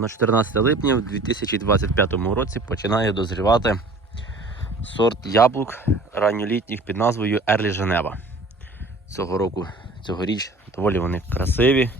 На 14 липня в 2025 році починає дозрівати сорт яблук ранньолітніх під назвою Ерлі Женева. Цього року, цьогоріч доволі вони красиві.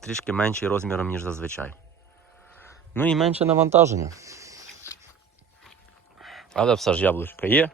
Трішки менші розміром, ніж зазвичай. Ну і менше навантаження. Але все ж яблучка є.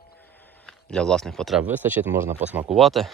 Для власних потреб вистачить, можна посмакувати.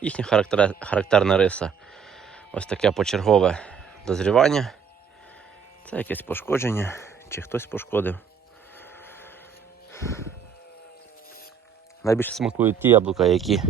Їхня характер- характерна риса ось таке почергове дозрівання. Це якесь пошкодження, чи хтось пошкодив. Найбільше смакують ті яблука, які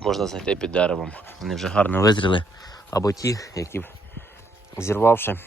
можна знайти під деревом. Вони вже гарно визріли. Або ті, які зірвавши,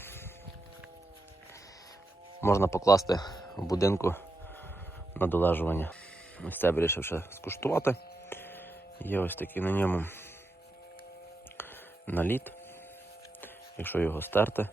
можна покласти в будинку на долежування. Ось це вирішив ще скуштувати. Є ось такий на ньому наліт. Якщо його стерти,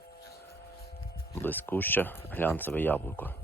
блискуще глянцеве яблуко.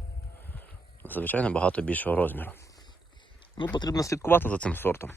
Звичайно, багато більшого розміру. Ну, потрібно слідкувати за цим сортом.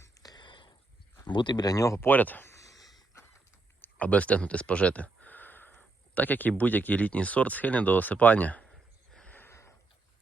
Бути біля нього поряд, аби встигнути спожити. Так як і будь-який літній сорт схильний до осипання.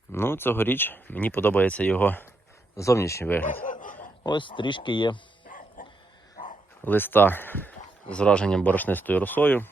Ну, цьогоріч мені подобається його зовнішній вигляд. Ось трішки є листа з враженням борошнистою росою,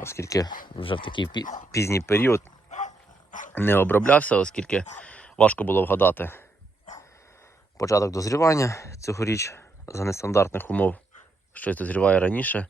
оскільки вже в такий пізній період не оброблявся, оскільки важко було вгадати початок дозрівання цьогоріч за нестандартних умов. Щось дозріває раніше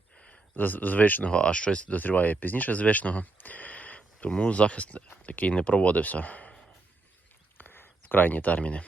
звичного, а щось дозріває пізніше звичного. Тому захист такий не проводився в крайні терміни.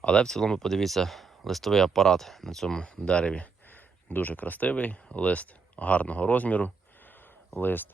Але в цілому, подивіться, листовий апарат на цьому дереві дуже красивий, лист гарного розміру, лист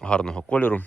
гарного кольору.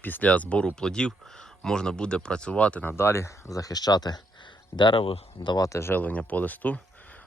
Після збору плодів можна буде працювати надалі, захищати дерево, давати живлення по листу,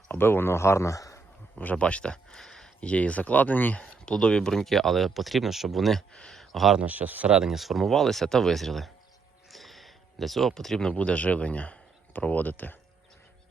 аби воно гарно, вже бачите, є і закладені плодові бруньки, але потрібно, щоб вони гарно ще всередині сформувалися та визріли. Для цього потрібно буде живлення проводити.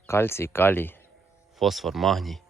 Кальцій, калій, фосфор, магній.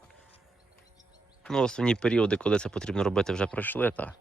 Ну, основні періоди, коли це потрібно робити, вже пройшли, та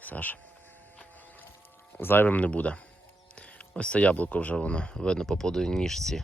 все ж зайвим не буде. Ось це яблуко вже воно видно по плодовій ніжці.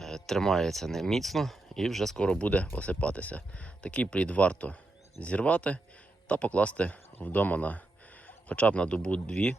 е, Тримається не міцно і вже скоро буде осипатися. Такий плід варто зірвати та покласти вдома на хоча б на добу-дві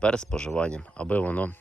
перед споживанням, аби воно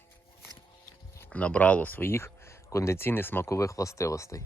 набрало своїх кондиційних смакових властивостей.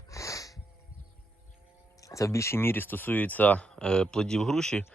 Це в більшій мірі стосується е, плодів груші,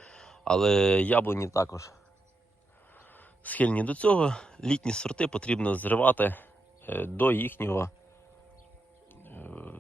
але яблуні також схильні до цього. Літні сорти потрібно зривати е, до їхнього е,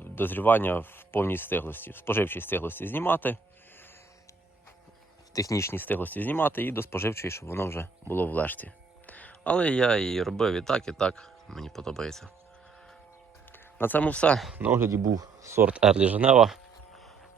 дозрівання в повній стиглості, в споживчій стиглості знімати, в технічній стиглості знімати і до споживчої, щоб воно вже було в лежці. Але я і робив і так, і так. Мені подобається. На цьому все. На огляді був сорт Ерлі Женева.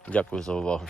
Дякую за увагу.